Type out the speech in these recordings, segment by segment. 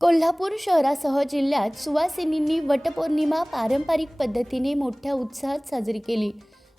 कोल्हापूर शहरासह जिल्ह्यात सुवासिनींनी वटपौर्णिमा पारंपरिक पद्धतीने मोठ्या उत्साहात साजरी केली.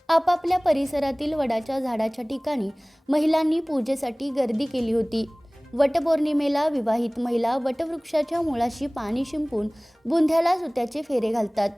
आपापल्या परिसरातील वडाच्या झाडाच्या ठिकाणी महिलांनी पूजेसाठी गर्दी केली होती. वटपौर्णिमेला विवाहित महिला वटवृक्षाच्या मुळाशी पाणी शिंपून बुंध्याला सुत्याचे फेरे घालतात.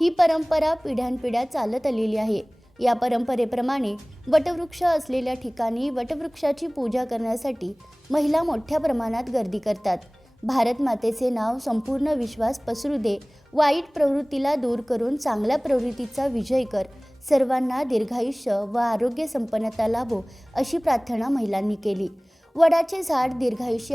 ही परंपरा पिढ्यानपिढ्या चालत आलेली आहे. या परंपरेप्रमाणे वटवृक्ष असलेल्या ठिकाणी वटवृक्षाची पूजा करण्यासाठी महिला मोठ्या प्रमाणात गर्दी करतात. भारत मातेचे नाव संपूर्ण विश्वास पसरू दे. वाईट प्रवृत्तीला दूर करून चांगल्या प्रवृत्तीचा विजय कर. सर्वांना दीर्घायुष्य व आरोग्य संपन्नता लाभो अशी प्रार्थना महिलांनी केली. वडाचे झाड दीर्घायुषी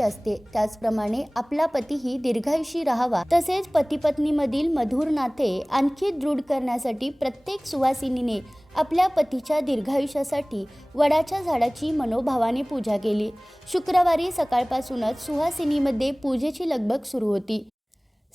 असते. त्याचप्रमाणे आपला पतीही दीर्घायुषी राहावा. तसेच पतीपत्नीमधील मधुर नाते आणखी दृढ करण्यासाठी प्रत्येक सुवासिनीने आपल्या पतीच्या दीर्घायुष्यासाठी वडाच्या झाडाची मनोभावाने पूजा केली. शुक्रवारी सकाळपासूनच सुहासिनीमध्ये पूजेची लगबग सुरू होती.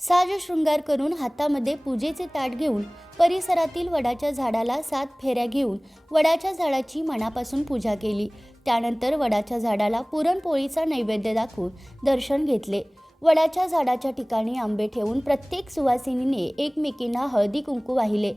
साज शृंगार करून हातामध्ये पूजेचे ताट घेऊन परिसरातील वडाच्या झाडाला सात फेऱ्या घेऊन वडाच्या झाडाची मनापासून पूजा केली. त्यानंतर वडाच्या झाडाला पुरणपोळीचा नैवेद्य दाखवून दर्शन घेतले. वडाच्या झाडाच्या ठिकाणी आंबे ठेवून प्रत्येक सुवासिनीने एकमेकींना हळदी कुंकू वाहिले.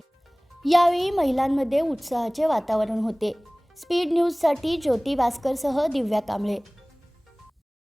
यावेळी महिलांमध्ये उत्साहाचे वातावरण होते. स्पीड न्यूजसाठी ज्योती भास्करसह दिव्या कांबळे.